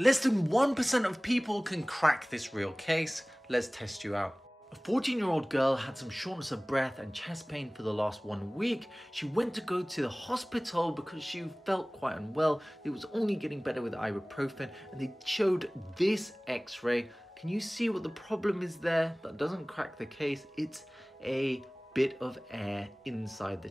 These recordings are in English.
Less than 1% of people can crack this real case. Let's test you out. A 14 year old girl had some shortness of breath and chest pain for the last one week. She went to go to the hospital because she felt quite unwell. It was only getting better with ibuprofen and they showed this x ray. Can you see what the problem is there? That doesn't crack the case. It's a bit of air inside the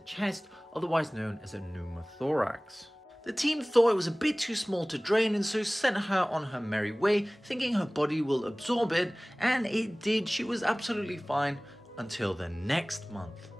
chest, otherwise known as a pneumothorax. The team thought it was a bit too small to drain and so sent her on her merry way, thinking her body will absorb it, and it did. She was absolutely fine until the next month.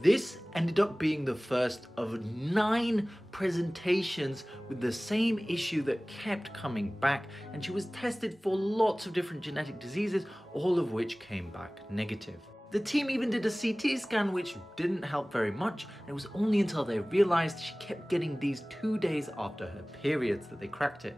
This ended up being the first of nine presentations with the same issue that kept coming back, and she was tested for lots of different genetic diseases, all of which came back negative. The team even did a CT scan which didn't help very much and it was only until they realised she kept getting these two days after her periods that they cracked it.